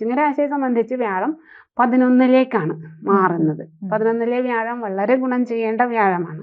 ചിങ്ങരാശിയെ സംബന്ധിച്ച് വ്യാഴം പതിനൊന്നിലേക്കാണ് മാറുന്നത്. പതിനൊന്നിലെ വ്യാഴം വളരെ ഗുണം ചെയ്യേണ്ട വ്യാഴമാണ്.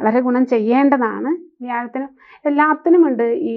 വളരെ ഗുണം ചെയ്യേണ്ടതാണ് വ്യാഴത്തിന്. എല്ലാത്തിനുമുണ്ട് ഈ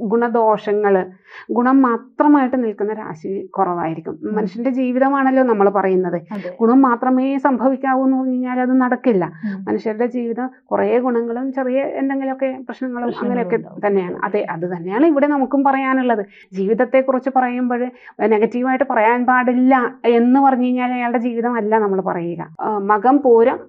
ഗുണദോഷങ്ങൾ ഗുണം മാത്രമായിട്ട് നിൽക്കുന്ന രാശി കുറവായിരിക്കും. മനുഷ്യന്റെ ജീവിതമാണല്ലോ നമ്മൾ പറയുന്നത്. ഗുണം മാത്രമേ സംഭവിക്കാവൂ എന്ന് പറഞ്ഞു കഴിഞ്ഞാൽ അത് നടക്കില്ല. മനുഷ്യരുടെ ജീവിതം കുറേ ഗുണങ്ങളും ചെറിയ എന്തെങ്കിലുമൊക്കെ പ്രശ്നങ്ങളും അങ്ങനെയൊക്കെ. തന്നെയാണ്. അതെ അത് തന്നെയാണ് ഇവിടെ നമുക്കും പറയാനുള്ളത്. ജീവിതത്തെക്കുറിച്ച് പറയുമ്പോൾ നെഗറ്റീവായിട്ട് പറയാൻ പാടില്ല എന്ന് പറഞ്ഞു കഴിഞ്ഞാൽ അയാളുടെ ജീവിതമല്ല നമ്മൾ പറയുക. മകം പൂരം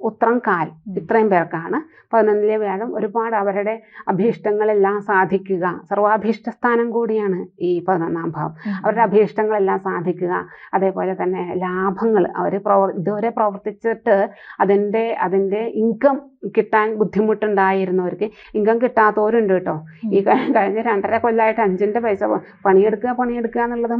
ഉത്രം കാൽ. ഇത്രയും പേർക്കാണ്. പതിനൊന്നിലെ വ്യാഴം ഒരുപാട് അവരുടെ അഭീഷ്ടങ്ങളെല്ലാം സാധിക്കുക. സർവാഭീഷ്ട സ്ഥാനം കൂടിയാണ് ഈ പതിനൊന്നാം ഭാവം. അവരുടെ അഭീഷ്ടങ്ങളെല്ലാം സാധിക്കുക. അതേപോലെ തന്നെ ലാഭങ്ങൾ. അവർ പ്രവർ ഇതുവരെ പ്രവർത്തിച്ചിട്ട് അതിന്റെ അതിന്റെ ഇൻകം കിട്ടാൻ ബുദ്ധിമുട്ടുണ്ടായിരുന്നവർക്ക് ഇൻകം കിട്ടാത്തവരുണ്ട് കേട്ടോ. ഈ കഴിഞ്ഞ രണ്ടര കൊല്ലമായിട്ട് അഞ്ചിന്റെ പൈസ പണിയെടുക്കുക പണിയെടുക്കുക എന്നുള്ളത്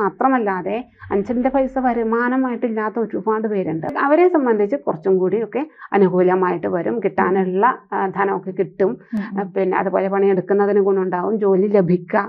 മാത്രമല്ലാതെ അഞ്ചിന്റെ പൈസ വരുമാനമായിട്ടില്ലാത്ത ഒരുപാട് പേരുണ്ട്. അവരെ സംബന്ധിച്ച് കുറച്ചും ഒക്കെ അനുകൂലമായിട്ട് വരും. കിട്ടാനുള്ള ധനമൊക്കെ കിട്ടും. പിന്നെ അതുപോലെ പണിയെടുക്കുന്നതിന് ഗുണമുണ്ടാവും ജോലി ലഭിക്കാം.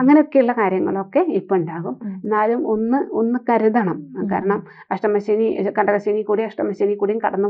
അങ്ങനെയൊക്കെയുള്ള കാര്യങ്ങളൊക്കെ ഇപ്പം ഉണ്ടാകും. എന്നാലും ഒന്ന് ഒന്ന് കരുതണം. കാരണം അഷ്ടമശനി കണ്ടകശനി കൂടി അഷ്ടമശനി കൂടിയും കടന്നു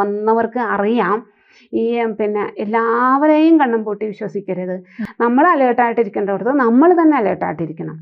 വന്നവർക്ക് അറിയാം. ഈ പിന്നെ എല്ലാവരെയും കണ്ണും പൂട്ടി വിശ്വസിക്കരുത്. നമ്മൾ അലേർട്ടായിട്ടിരിക്കേണ്ടടുത്ത് നമ്മൾ തന്നെ അലേർട്ടായിട്ടിരിക്കണം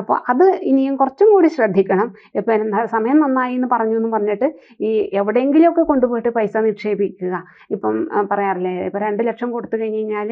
അപ്പോൾ അത് ഇനിയും കുറച്ചും കൂടി ശ്രദ്ധിക്കണം. ഇപ്പം എന്താ സമയം നന്നായി എന്ന് പറഞ്ഞു എന്ന് പറഞ്ഞിട്ട് ഈ എവിടെയെങ്കിലുമൊക്കെ കൊണ്ടുപോയിട്ട് പൈസ നിക്ഷേപിക്കുക. ഇപ്പം പറയാറില്ലേ ഇപ്പം രണ്ട് ലക്ഷം കൊടുത്തു കഴിഞ്ഞ് കഴിഞ്ഞാൽ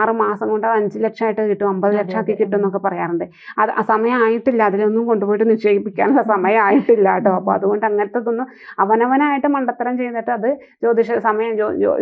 ആറ് മാസം കൊണ്ട് അത് അഞ്ച് ലക്ഷമായിട്ട് കിട്ടും അമ്പത് ലക്ഷം ലക്ഷമാക്കി കിട്ടും എന്നൊക്കെ പറയാറുണ്ട്. അത് ആ സമയമായിട്ടില്ല അതിലൊന്നും കൊണ്ടുപോയിട്ട് നിക്ഷേപിക്കാനുള്ള സമയമായിട്ടില്ല കേട്ടോ. അപ്പോൾ അതുകൊണ്ട് അങ്ങനത്തെ അങ്ങനത്തതൊന്നും അവനവനായിട്ട് മണ്ടത്തരം ചെയ്തിട്ട് അത് ജ്യോതിഷ സമയം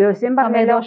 ജ്യോത്സ്യം പറഞ്ഞല്ലോ.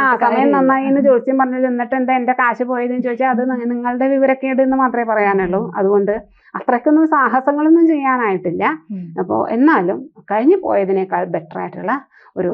ആ സമയം നന്നായി എന്ന് ചോദിച്ചും പറഞ്ഞല്ലോ. എന്നിട്ട് എന്താ എന്റെ കാശ് പോയതെന്ന് ചോദിച്ചാൽ അത് നിങ്ങളുടെ വിവരക്കേട് എന്ന് മാത്രമേ പറയാനുള്ളൂ. അതുകൊണ്ട് അത്രക്കൊന്നും സാഹസങ്ങളൊന്നും ചെയ്യാനായിട്ടില്ല. അപ്പോൾ എന്നാലും കഴിഞ്ഞു പോയതിനേക്കാൾ ബെറ്റർ ആയിട്ടുള്ള ഒരു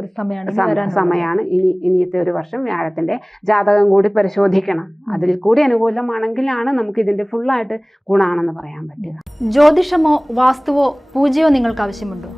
സമയമാണ് ഇനി ഇനിയത്തെ ഒരു വർഷം വ്യാഴത്തിന്റെ ജാതകം കൂടി പരിശോധിക്കണം. അതിൽ കൂടി അനുകൂലമാണെങ്കിലാണ് നമുക്ക് ഇതിന്റെ ഫുള്ളായിട്ട് ഗുണാണെന്ന് പറയാൻ പറ്റുക. ജ്യോതിഷമോ വാസ്തുവോ പൂജയോ നിങ്ങൾക്ക് ആവശ്യമുണ്ടോ?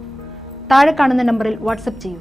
താഴെ കാണുന്ന നമ്പറിൽ വാട്സപ്പ് ചെയ്യൂ.